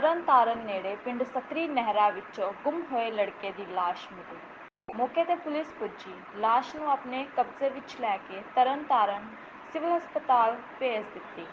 ਤਰਨਤਾਰਨ ਨੇੜੇ ਪਿੰਡ ਸਕਰੀ ਨਹਿਰਾ ਵਿੱਚੋਂ ਗੁੰਮ ਹੋਏ ਲੜਕੇ ਦੀ ਲਾਸ਼ ਮਿਲੀ। ਮੌਕੇ ਤੇ ਪੁਲਿਸ ਪੁੱਜੀ। ਲਾਸ਼ ਨੂੰ ਆਪਣੇ ਕਬਜ਼ੇ ਵਿੱਚ ਲੈ ਕੇ ਤਰਨਤਾਰਨ ਸਿਵਲ ਹਸਪਤਾਲ ਭੇਜ ਦਿੱਤੀ।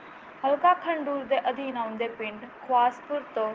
ਹਲਕਾ ਖੰਡੂਰ ਦੇ ਅਧੀਨ ਆਉਂਦੇ ਪਿੰਡ ਖਵਾਸਪੁਰ ਤੋਂ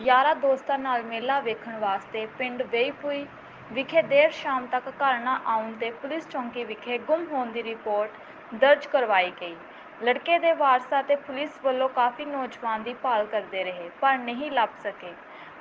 ਯਾਰਾਂ ਦੋਸਤਾਂ ਨਾਲ ਮੇਲਾ ਵੇਖਣ ਵਾਸਤੇ ਪਿੰਡ ਵੇਈਪੁਈ ਵਿਖੇ ਦੇਰ ਸ਼ਾਮ ਤੱਕ ਘਰ ਨਾ ਆਉਣ ਤੇ ਪੁਲਿਸ ਚੌਂਕੀ ਵਿਖੇ ਗੁੰਮ ਹੋਣ ਦੀ ਰਿਪੋਰਟ ਦਰਜ ਕਰਵਾਈ ਗਈ। ਲੜਕੇ ਦੇ ਵਾਰਸਾਂ ਤੇ ਪੁਲਿਸ ਵੱਲੋਂ ਕਾਫੀ ਨੌਜਵਾਨ ਦੀ ਭਾਲ ਕਰਦੇ ਰਹੇ, ਪਰ ਨਹੀਂ ਲੱਭ ਸਕੇ।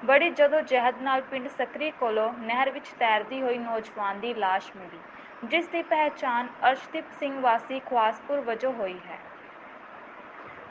ਬੜੀ ਜਦੋਂ ਜਹਿਦ ਨਾਲ ਪਿੰਡ ਸਕਰੀ ਕੋਲੋਂ ਨਹਿਰ ਵਿੱਚ ਤੈਰਦੀ ਹੋਈ ਨੌਜਵਾਨ ਦੀ ਲਾਸ਼ ਮਿਲੀ, ਜਿਸ ਦੀ ਪਹਿਚਾਣ ਅਰਸ਼ਦੀਪ ਸਿੰਘ ਵਾਸੀ ਖਵਾਸਪੁਰ ਵਜੋਂ ਹੋਈ ਹੈ।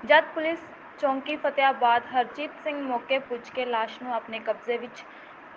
ਜਦ ਪੁਲਿਸ ਚੌਂਕੀ ਫਤਿਆਬਾਦ ਹਰਜੀਤ ਸਿੰਘ ਮੌਕੇ ਪੁੱਜ ਕੇ ਲਾਸ਼ ਨੂੰ ਆਪਣੇ ਕਬਜ਼ੇ ਵਿੱਚ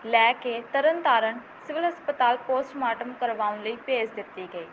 ਲੈ ਕੇ ਤਰਨਤਾਰਨ ਸਿਵਲ ਹਸਪਤਾਲ ਪੋਸਟਮਾਰਟਮ ਕਰਵਾਉਣ ਲਈ ਭੇਜ ਦਿੱਤੀ ਗਈ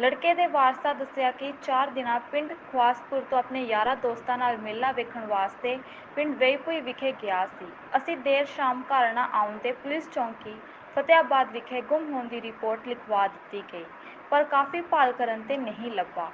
ਲੜਕੇ ਦੇ ਵਾਰਸਾਂ ਦੱਸਿਆ ਕਿ 4 ਦਿਨਾਂ ਪਿੰਡ ਖਵਾਸਪੁਰ ਤੋਂ ਆਪਣੇ ਯਾਰਾਂ ਦੋਸਤਾਂ ਨਾਲ ਮੇਲਾ ਵੇਖਣ ਵਾਸਤੇ ਪਿੰਡ ਵੇਈਪੁਈ ਵਿਖੇ ਗਿਆ ਸੀ। ਅਸੀਂ ਦੇਰ ਸ਼ਾਮ ਘਰ ਨਾ ਆਉਣ ਤੇ ਪੁਲਿਸ ਚੌਂਕੀ ਫਤਿਆਬਾਦ ਵਿਖੇ ਗੁੰਮ ਹੋਣ ਦੀ ਰਿਪੋਰਟ ਲਿਖਵਾ ਦਿੱਤੀ ਗਈ, ਪਰ ਕਾਫੀ ਭਾਲ ਕਰਨ ਤੇ ਨਹੀਂ ਲੱਭਾ।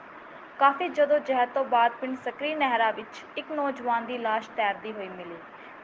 ਕਾਫੀ ਜਦੋਂ ਜਹਿਦ ਤੋਂ ਬਾਅਦ ਪਿੰਡ ਸਕਰੀ ਨਹਿਰਾ ਵਿੱਚ ਇੱਕ ਨੌਜਵਾਨ ਦੀ ਲਾਸ਼ ਤੈਰਦੀ ਹੋਈ ਮਿਲੀ।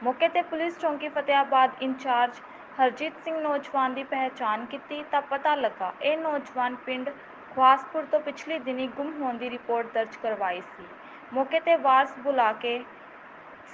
ਮੌਕੇ ਤੇ ਪੁਲਿਸ ਚੌਂਕੀ ਫਤਿਆਬਾਦ ਇੰਚਾਰਜ ਹਰਜੀਤ ਸਿੰਘ ਨੌਜਵਾਨ ਦੀ ਪਹਿਚਾਣ ਕੀਤੀ ਤਾਂ ਪਤਾ ਲੱਗਾ, ਇਹ ਨੌਜਵਾਨ ਪਿੰਡ ਖਵਾਸਪੁਰ ਤੋਂ ਪਿਛਲੇ ਦਿਨੀ ਗੁੰਮ ਹੋਣ ਦੀ ਰਿਪੋਰਟ ਦਰਜ ਕਰਵਾਈ ਸੀ। ਮੌਕੇ ਤੇ ਵਾਰਸ ਬੁਲਾ ਕੇ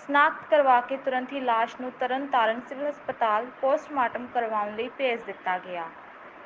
ਸਨਾਖਤ ਕਰਵਾ ਕੇ ਤੁਰੰਤ ਹੀ ਲਾਸ਼ ਨੂੰ ਤਰਨਤਾਰਨ ਸਿਵਲ ਹਸਪਤਾਲ ਪੋਸਟਮਾਰਟਮ ਕਰਵਾਉਣ ਲਈ ਭੇਜ ਦਿੱਤਾ ਗਿਆ।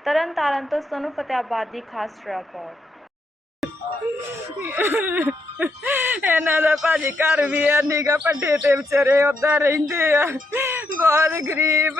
ਤਰਨਤਾਰਨ ਤੋਂ ਸੋਨੂੰ ਫਤਿਆਬਾਦ ਦੀ ਖਾਸ ਰਿਪੋਰਟ। ਇਹਨਾਂ ਦਾ ਭਾਜੀ ਘਰ ਵੀ ਹੈ ਨੀਗਾ ਪੱਠੇ ਤੇ ਵਿਚਾਰੇ ਉੱਦਾਂ ਰਹਿੰਦੇ ਆ। ਬਹੁਤ ਗਰੀਬ।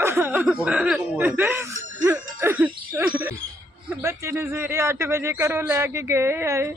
ਨੂੰ ਸਵੇਰੇ 8 ਵਜੇ ਘਰੋਂ ਲੈ ਕੇ ਗਏ ਆਏ।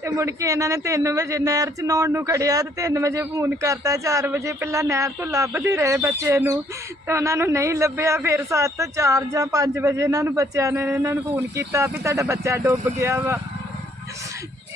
ਤੇ ਮੁੜ ਕੇ ਇਹਨਾਂ ਨੇ 3 ਵਜੇ ਨਹਿਰ 'ਚ ਨਹਾਉਣ ਨੂੰ ਖੜਿਆ ਤੇ 3 ਵਜੇ ਫੋਨ ਕਰਤਾ 4 ਵਜੇ ਪਹਿਲਾਂ ਨਹਿਰ ਤੋਂ ਲੱਭਦੇ ਰਹੇ ਬੱਚੇ ਨੂੰ। ਤੇ ਉਹਨਾਂ ਨੂੰ ਨਹੀਂ ਲੱਭਿਆ ਫਿਰ 7 4 ਜਾਂ 5 ਵਜੇ ਇਹਨਾਂ ਨੂੰ ਬੱਚਿਆਂ ਨੇ ਇਹਨਾਂ ਨੂੰ ਫੋਨ ਕੀਤਾ ਵੀ ਤੁਹਾਡਾ ਬੱਚਾ ਡੁੱਬ ਗਿਆ ਵਾ।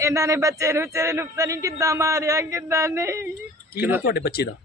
ਇਹਨਾਂ ਨੇ ਬੱਚੇ ਨੂੰ ਵਿਚਾਰੇ ਨੂੰ ਪਤਾ ਨਹੀਂ ਕਿੱਦਾਂ ਮਾਰਿਆ ਕਿੱਦਾਂ ਨਹੀਂ। ਕੀ ਨਾਮ ਤੁਹਾਡੇ ਬੱਚੇ ਦਾ?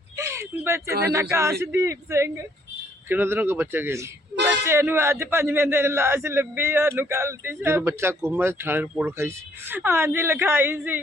ਬੱਚੇ ਦੇ ਨਾਂ ਆਕਾਸ਼ਦੀਪ ਸਿੰਘ। ਕਿੰਨਾ ਦਿਨ ਹੋ ਬੱਚਾ ਗਏ ਨੂੰ? ਬੱਚੇ ਨੂੰ ਅੱਜ ਪੰਜਵੇਂ ਦਿਨ ਲਾਸ਼ ਲੱਭੀ ਸਾਨੂੰ ਕੱਲ ਦੀ ਜਦੋਂ ਸ਼ਾਮ ਬੱਚਾ ਗੁੰਮ ਹੈ ਥਾਣੇ ਰਿਪੋਰਟ ਖਾਈ ਸੀ? ਹਾਂਜੀ ਲਿਖਾਈ ਸੀ।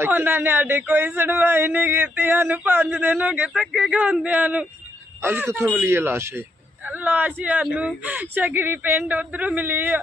ਅੱਜ ਉਹਨਾਂ ਨੇ ਸਾਡੀ ਕੋਈ ਸੁਣਵਾਈ ਨਹੀਂ ਕੀਤੀ ਸਾਨੂੰ ਪੰਜ ਦਿਨ ਹੋ ਗਏ ਧੱਕੇ ਖਾਂਦਿਆਂ ਨੂੰ। ਅੱਜ ਕਿੱਥੋਂ ਮਿਲੀ ਇਹ ਲਾਸ਼ ਇਹ? ਲਾਸ਼ ਸਾਨੂੰ ਸ਼ਗਰੀ ਪਿੰਡ ਉਧਰੋਂ ਮਿਲੀ ਆ।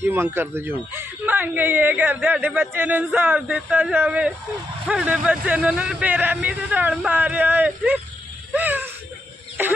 ਕੀ ਮੰਗ ਕਰਦੇ ਜੀ ਹੁਣ? ਮੰਗ ਇਹ ਕਰਦੇ ਸਾਡੇ ਬੱਚੇ ਨੂੰ ਇਨਸਾਫ ਦਿੱਤਾ ਜਾਵੇ। ਸਾਡੇ ਬੱਚੇ ਨੂੰ ਉਹਨਾਂ ਨੇ ਬੇਰਹਿਮੀ ਦੇ ਨਾਲ ਮਾਰਿਆ ਹੈ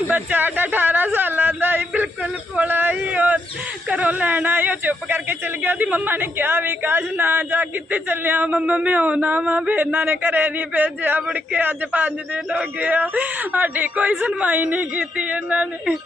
ਬੱਚਾ ਸਾਡਾ 18 ਸਾਲਾਂ ਦਾ ਹੀ ਬਿਲਕੁਲ ਭੋਲਾ ਹੀ ਉਹ ਘਰੋਂ ਲੈਣ ਆਈ ਉਹ ਚੁੱਪ ਕਰਕੇ ਚਲ ਗਿਆ। ਉਹਦੀ ਮੰਮਾ ਨੇ ਕਿਹਾ ਵੀ ਕਾਸ਼ ਨਾ ਜਾ ਕਿੱਥੇ ਚੱਲਿਆ। ਮੰਮਾ ਮੈਂ ਆਉਣਾ ਵਾ ਫਿਰ ਇਹਨਾਂ ਨੇ ਘਰੇ ਨਹੀਂ ਭੇਜਿਆ। ਮੁੜ ਕੇ ਅੱਜ 5 ਦਿਨ ਹੋ ਗਏ ਆ ਸਾਡੀ ਕੋਈ ਸੁਣਵਾਈ ਨਹੀਂ ਕੀਤੀ ਇਹਨਾਂ ਨੇ।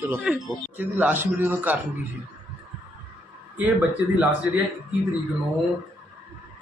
ਚਲੋ। ਬੱਚੇ ਦੀ ਲਾਸ਼ ਮਿਲੀ ਉਹਦਾ ਕਾਰਨ ਕੀ ਸੀ? ਇਹ ਬੱਚੇ ਦੀ ਲਾਸ਼ ਜਿਹੜੀ ਹੈ 21 ਤਰੀਕ ਨੂੰ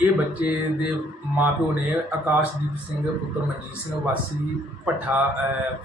ਇਹ ਬੱਚੇ ਦੇ ਮਾਪਿਓ ਨੇ ਆਕਾਸ਼ਦੀਪ ਸਿੰਘ ਪੁੱਤਰ ਮਨਜੀਤ ਸਿੰਘ ਵਾਸੀ ਭੱਠਾ ਅਹ,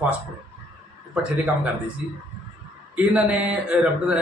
ਭੱਠੇ ਦੇ ਕੰਮ ਕਰਦੇ ਸੀ। ਇਹਨਾਂ ਨੇ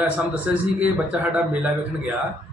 ਅਹ, ਸਾਨੂੰ ਦੱਸਿਆ ਸੀ ਕਿ ਬੱਚਾ ਸਾਡਾ ਮੇਲਾ ਵੇਖਣ ਗਿਆ।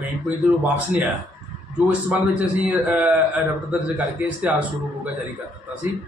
ਵੈਂਪੁਰੀ ਤੋਂ ਵਾਪਸ ਨਹੀਂ ਆਇਆ। ਜੋ ਇਸ ਸੰਬੰਧ ਵਿੱਚ ਅਸੀਂ ਰਬਤ ਦਰਜ ਕਰਕੇ ਇਸ਼ਤਿਹਾਰ ਸ਼ੁਰੂ ਹੋਗਾ ਜਾਰੀ ਕਰ ਦਿੱਤਾ ਸੀ।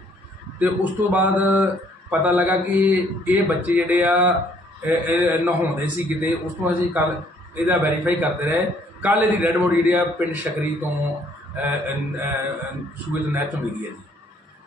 ਤੇ ਉਸ ਤੋਂ ਬਾਅਦ ਪਤਾ ਲੱਗਾ ਕਿ ਇਹ ਬੱਚੇ ਜਿਹੜੇ ਆ ਨਹਾਉਂਦੇ ਸੀ ਕਿਤੇ। ਉਸ ਤੋਂ ਅਸੀਂ ਕੱਲ ਇਹਦਾ ਵੈਰੀਫਾਈ ਕਰਦੇ ਰਹੇ। ਕੱਲ ਇਹਦੀ ਡੈਡ ਬੋਡੀ ਜਿਹੜੀ ਆ ਪਿੰਡ ਸ਼ਕਰੀ ਤੋਂ ਸੂਏ ਤੋਂ ਨਹਿਰ ਤੋਂ ਮਿਲੀ ਹੈ ਜੀ।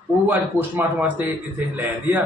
ਉਹ ਅੱਜ ਪੋਸਟਮਾਰਟਮ ਵਾਸਤੇ ਇੱਥੇ ਲੈ ਆਂਦੀ ਆ।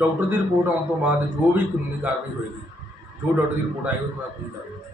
ਡਾਕਟਰ ਦੀ ਰਿਪੋਰਟ ਆਉਣ ਤੋਂ ਬਾਅਦ ਜੋ ਵੀ ਕਾਨੂੰਨੀ ਕਾਰਵਾਈ ਹੋਏਗੀ ਜੋ ਡਾਕਟਰ ਦੀ ਰਿਪੋਰਟ ਆਈ ਉਹ ਤੋਂ ਆਪਣੀ ਕਾਰਵਾਈ ਹੋਏਗੀ।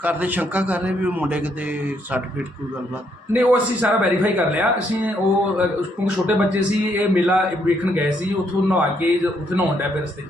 ਘਰ ਦੇ ਸ਼ੰਕਾ ਕਰ ਰਹੇ ਵੀ ਉਹ ਮੁੰਡੇ ਕਿਤੇ ਸਰਟੀਫਿਕੇਟ ਕੋਈ ਗੱਲਬਾਤ? ਨਹੀਂ ਉਹ ਅਸੀਂ ਸਾਰਾ ਵੈਰੀਫਾਈ ਕਰ ਲਿਆ। ਅਸੀਂ ਉਹ ਕਿਉਂਕਿ ਛੋਟੇ ਬੱਚੇ ਸੀ ਇਹ ਮੇਲਾ ਵੇਖਣ ਗਏ ਸੀ ਉੱਥੋਂ ਨਹਾ ਕੇ ਉੱਥੇ ਨਹਾਉਣ ਡਿਆ ਪਏ ਰਸਤੇ। 'ਚ।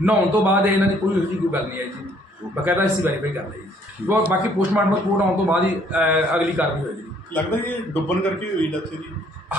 ਨਹਾਉਣ ਤੋਂ ਬਾਅਦ ਇਹਨਾਂ ਦੀ ਕੋਈ ਇਹੋ ਜਿਹੀ ਕੋਈ ਗੱਲ ਨਹੀਂ ਆਈ ਜੀ। ਬਕਾਇਦਾ ਅਸੀਂ ਵੈਰੀਫਾਈ ਕਰ ਲਈ। ਜੀ ਉਹ ਬਾਕੀ ਪੋਸਟਮਾਰਟਮ ਰਿਪੋਰਟ ਆਉਣ ਤੋਂ ਬਾਅਦ ਹੀ ਅਹ, ਅਗਲੀ ਕਾਰਵਾਈ ਹੋਏਗੀ ਜੀ। ਲੱਗਦਾ ਕਿ ਇਹ ਡੁੱਬਣ ਕਰਕੇ ਹੋਈ ਡੈਥ ਦੀ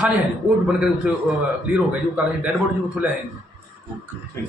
ਹਾਂਜੀ ਹਾਂਜੀ। ਉਹ ਬਣ ਕੇ ਉੱਥੇ ਕਲੀਅਰ ਹੋ ਗਿਆ ਜੀ। ਉਹ ਕੱਲ੍ਹ ਡੈਡ ਬੋਡੀ ਉੱਥੋਂ ਲੈ ਆਏ ਜੀ। ਓਕੇ